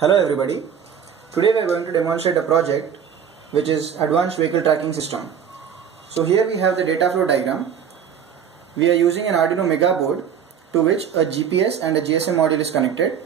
Hello everybody. Today we are going to demonstrate a project which is Advanced Vehicle Tracking System. So here we have the data flow diagram. We are using an Arduino Mega board to which a GPS and a GSM module is connected.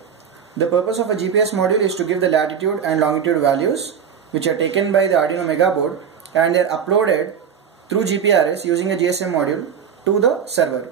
The purpose of a GPS module is to give the latitude and longitude values which are taken by the Arduino Mega board and they are uploaded through GPRS using a GSM module to the server.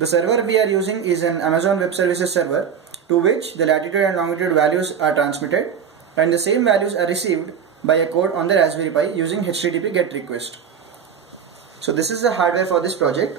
The server we are using is an Amazon Web Services server to which the latitude and longitude values are transmitted and the same values are received by a code on the Raspberry Pi using HTTP GET request. So this is the hardware for this project.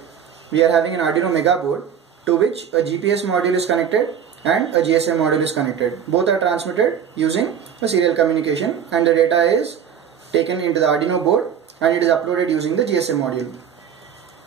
We are having an Arduino Mega board to which a GPS module is connected and a GSM module is connected. Both are transmitted using a serial communication and the data is taken into the Arduino board and it is uploaded using the GSM module.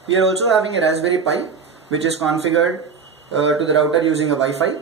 We are also having a Raspberry Pi which is configured uh, to the router using a Wi-Fi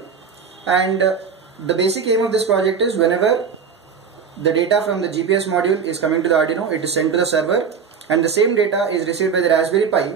and uh, the basic aim of this project is whenever the data from the GPS module is coming to the Arduino it is sent to the server. And the same data is received by the Raspberry Pi.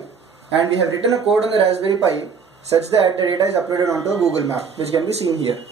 And we have written a code on the Raspberry Pi such that the data is uploaded onto a Google map which can be seen here.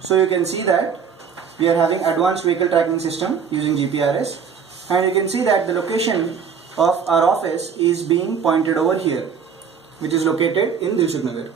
So you can see that we are having advanced vehicle tracking system using GPRS and you can see that the location of our office is being pointed over here which is located in Dilsukh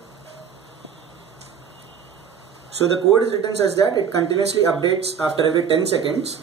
So the code is written such that it continuously updates after every 10 seconds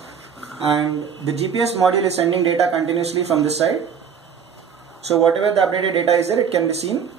and the GPS module is sending data continuously from this side. So whatever the updated data is there it can be seen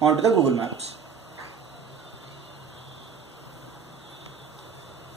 onto the Google Maps.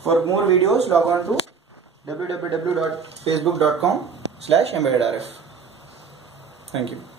For more videos log on to www.facebook.com slash embeddedrf. Thank you.